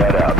out.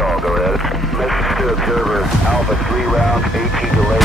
All. Go ahead. Message to observer. Alpha 3 rounds, 18 delay.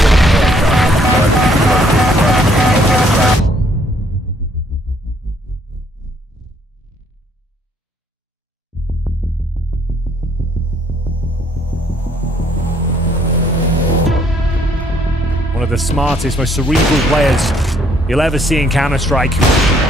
One of the smartest, most cerebral players you'll ever see in Counter-Strike.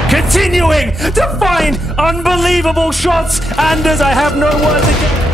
Continuing to find unbelievable shots, Anders, I have no words again.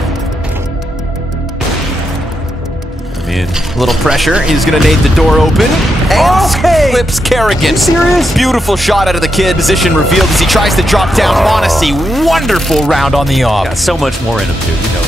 In. A little pressure. He's going to nade the door open. And Okay. clips karrigan. You serious? Beautiful shot out of the kid. Position revealed as he tries to drop down oh. Monacy. Wonderful round on the off. Got so much more in him, dude. You know.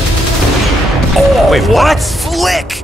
Oh, wait, what? Flick!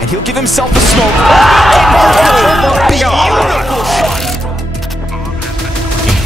And he'll give himself a smoke. Ah! Beautiful oh shot.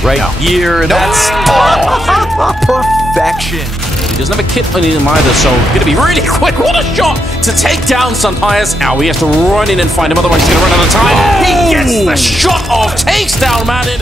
Right here, and that's Oh, perfection. He doesn't have a kit on him either, so gonna be really quick. What a shot to take down Sunpire's. Ow, he has to run in and find him, otherwise he's gonna run out of time. He gets the shot off, takes down Madden.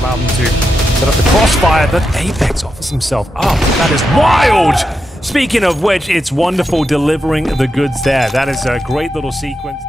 Allow them to set up the crossfire, but Apex offers himself up. That is wild! Speaking of which, it's wonderful delivering the goods there. That is a great little sequence.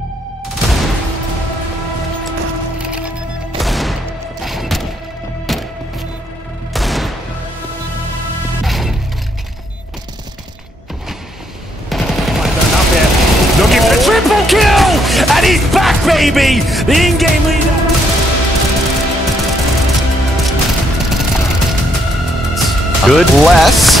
Good. Less.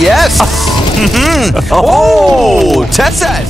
Yes. Mhm. Oh, TeSeS.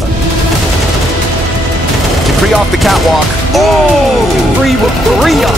dupreeh off the catwalk. Oh, Three with three up.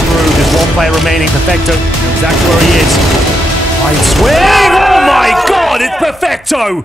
through. There's one player remaining. Perfecto, exactly where he is. Wide swing! Oh my god, it's Perfecto!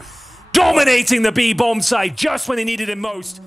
Dominating the B bomb site just when they needed him most.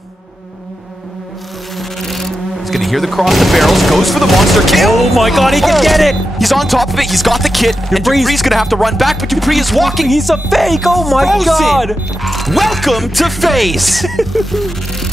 He's gonna hear the cross the barrels. Goes for the monster kill. Oh my god, he can oh. get it! He's on top of it. He's got the kit. And dupreeh's- dupreeh's gonna have to run back, but dupreeh is walking. He's a fake! Oh my Frozen. god! Welcome to FaZe!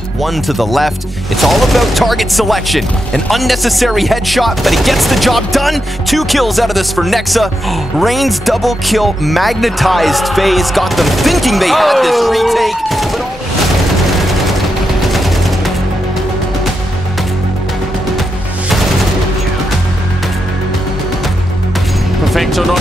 One to the left. It's all about target selection. An unnecessary headshot, but he gets the job done. Two kills out of this for Nexa. Reigns double kill magnetized phase, Got them thinking they had this oh. retake.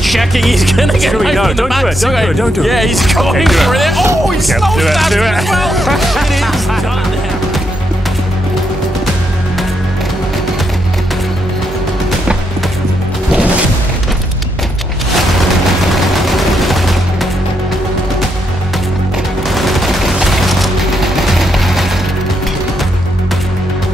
Checking. He's gonna get right no, from don't do it, don't do it, don't do it. Yeah, he's going do it. for it. Oh, he Yeah, slows do it, down as well. it is done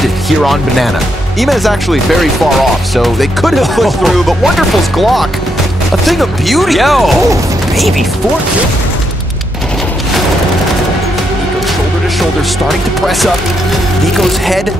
here on Banana. Ima is actually very far off, so they could have pushed through, but w0nderful's Glock, a thing of beauty. Yo. Oh, baby, four kill. NiKo shoulder to shoulder, starting to press up. NiKo's head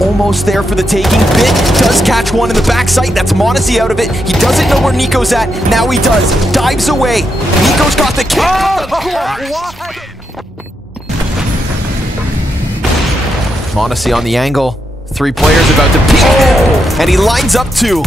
almost there for the taking. b1t does catch one in the backside. That's m0NESY out of it. He doesn't know where NiKo's at. Now he does. Dives away. NiKo's got the kill. m0NESY on the angle. Three players about to peek him, and he lines up two.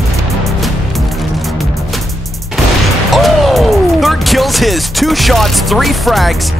Oh! Third kills his. Two shots, three frags.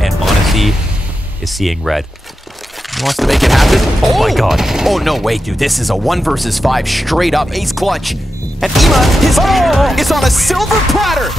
And m0NESY is seeing red. He wants to make it happen. Oh, my oh! God. Oh no, wait, dude. This is a one versus five straight up ace clutch. And Ima, his leader, is on a silver platter.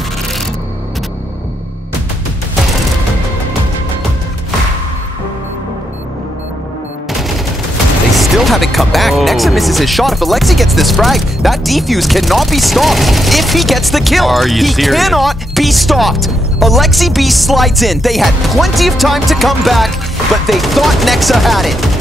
They still haven't come back. Nexa misses his shot. If Alexi gets this frag, that defuse cannot be stopped. If he gets the kill, Are you he serious? cannot be stopped. Aleksib slides in. They had plenty of time to come back, but they thought Nexa had it.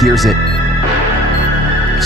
Hears it.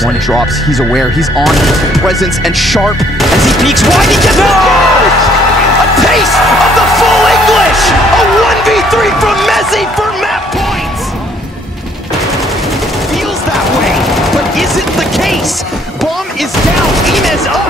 One drops, he's aware, he's on presence and sharp as he peeks wide, he gets kill! A taste of the full English! A 1v3 from mezii for map points! Feels that way, but is it the case? Bomb is down, Inez up,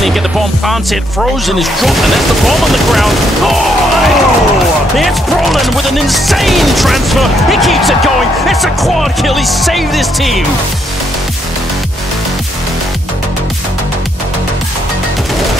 kill get the bomb planted, frozen is dropped, and that's the bomb on the ground. Oh! It's Brolin with an insane transfer. He keeps it going. It's a quad kill. He saved his team.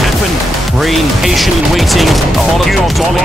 Happen. Rain patiently waiting. Oh, Molotov huge volley.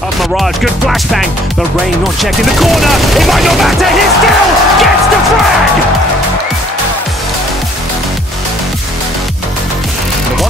Up Mirage, good flashbang. The rain not checked in the corner. It might not matter. He still gets the frag.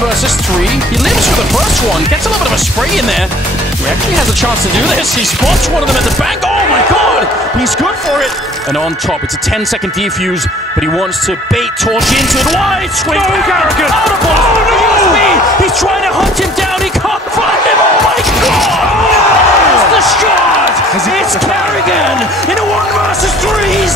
Versus three. He lives for the first one. Gets a little bit of a spray in there. He actually has a chance to do this. He spots one of them at the bank. Oh my god! He's good for it. And on top, it's a 10 second defuse, but he wants to bait Torch into it. Wide swing. No, karrigan. Out of bounds. Oh no! He's trying to hunt him down. He can't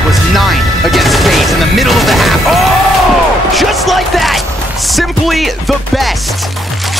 That was nine against FaZe in the middle of the half. Oh! oh! Just like that! Simply the best.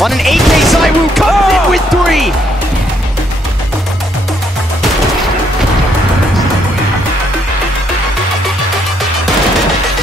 On an AK, Zywoo comes in oh! with three.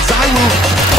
Zywoo,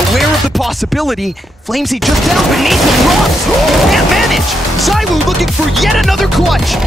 aware of the possibility, Flamesy just down beneath the rocks. Oh! Can't manage. Zywoo looking for yet another clutch.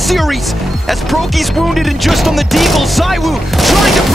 Series. As Broky's wounded and just on the deagle, Zywoo trying to him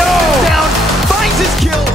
down, finds his kill.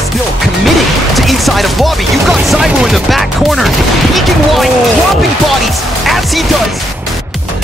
Still committed to inside of lobby. You've got Zywoo in the back corner, peeking wide, oh. dropping bodies as he does.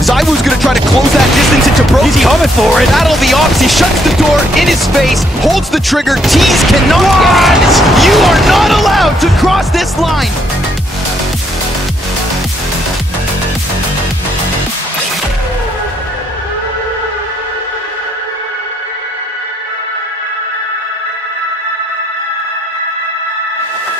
Zywoo's gonna try to close that distance into Broky. He's coming for it. Battle of the Ops. He shuts the door in his face, holds the trigger. Tease cannot. You are not allowed to cross this line.